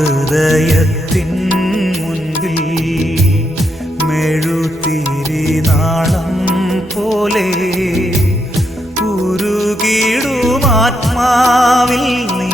തിരുഹൃദയത്തിൻ മുൻപിൽ മെഴുതിരിനാളം പോലെ ഉരുകിടുമാത്മാവിൽ നീ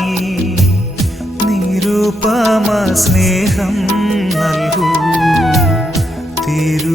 നിരുപമ സ്നേഹം നൽകൂ. തിരുമുറിവിൽ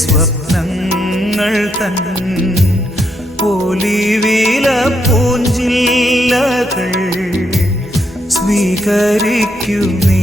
സ്വപ്നങ്ങൾ തൻ ഒലിവില പൂഞ്ചില്ലകൾ സ്വീകരിക്കൂ നീ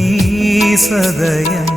സദയം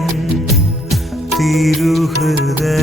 തിരുഹൃദയത്തിൻ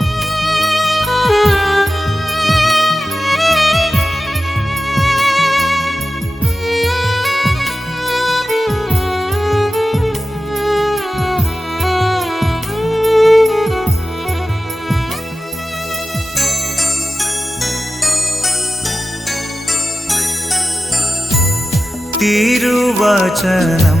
തിരുവചനം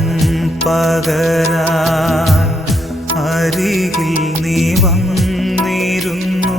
പകരാ അരികിൽ നീ വന്നിരുന്നു.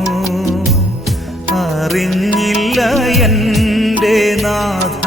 അറിഞ്ഞില്ല എന്റെ നാഥ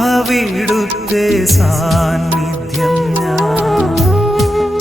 അവിടുത്തെ സാന്നിധ്യം ഞാൻ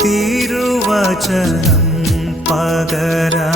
തിരുവചനം പകരാ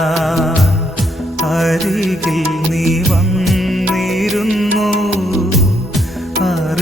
അരികിൽ നീ വന്നിരുന്നു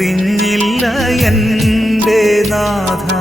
അറിഞ്ഞില്ല എന്റെ നാഥ.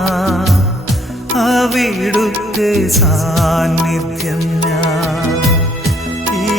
അവിടുത്തെ സാന്നിധ്യം ഞാൻ.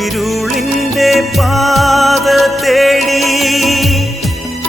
ഇരുളിന്റെ പാത തേടി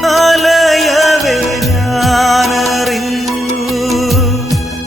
അലയവേ ഞാനറിഞ്ഞു.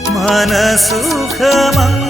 മനസുഖമങ്ങു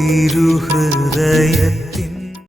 നാമമൊന്നു തിരുഹൃദയത്തിൽ